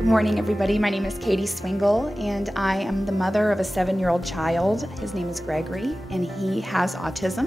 Good morning, everybody. My name is Katie Swingle, and I am the mother of a seven year old child. His name is Gregory, and he has autism.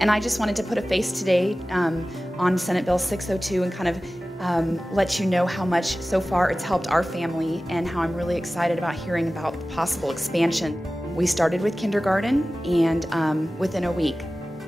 And I just wanted to put a face today um, on Senate Bill 602 and kind of um, let you know how much so far it's helped our family and how I'm really excited about hearing about the possible expansion. We started with kindergarten, and um, within a week,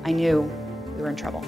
I knew we were in trouble.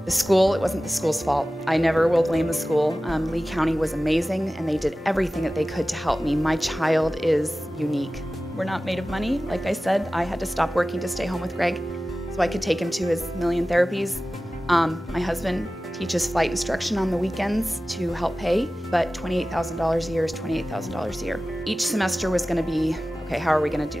The school, it wasn't the school's fault. I never will blame the school. Um, Lee County was amazing and they did everything that they could to help me. My child is unique. We're not made of money. Like I said, I had to stop working to stay home with Greg so I could take him to his million therapies. Um, my husband teaches flight instruction on the weekends to help pay, but $28,000 a year is $28,000 a year. Each semester was going to be okay, how are we going to do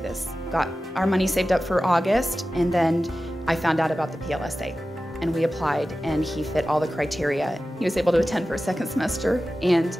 this? Got our money saved up for August, and then I found out about the PLSA and we applied and he fit all the criteria. He was able to attend for a second semester and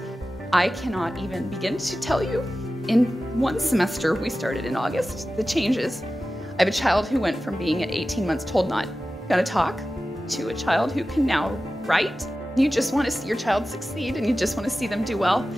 I cannot even begin to tell you in one semester we started in August the changes. I have a child who went from being at 18 months told not gonna talk to a child who can now write. You just want to see your child succeed and you just want to see them do well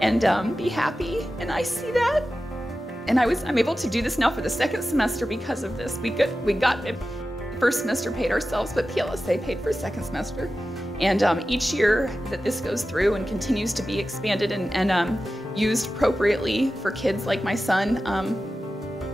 and um, be happy and I see that and I was I'm able to do this now for the second semester because of this. We got we got first semester paid ourselves, but PLSA paid for second semester. And um, each year that this goes through and continues to be expanded and, and um, used appropriately for kids like my son, um,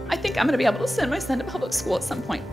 I think I'm going to be able to send my son to public school at some point.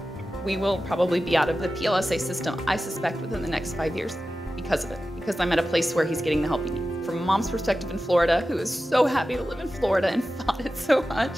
We will probably be out of the PLSA system, I suspect, within the next five years because of it, because I'm at a place where he's getting the help he needs. From mom's perspective in Florida, who is so happy to live in Florida and fought it so much,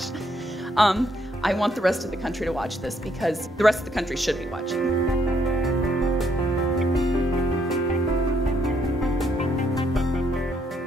um, I want the rest of the country to watch this because the rest of the country should be watching.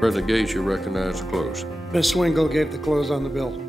President Gates, you recognize the close. Ms. Swingle gave the close on the bill.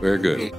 Very good.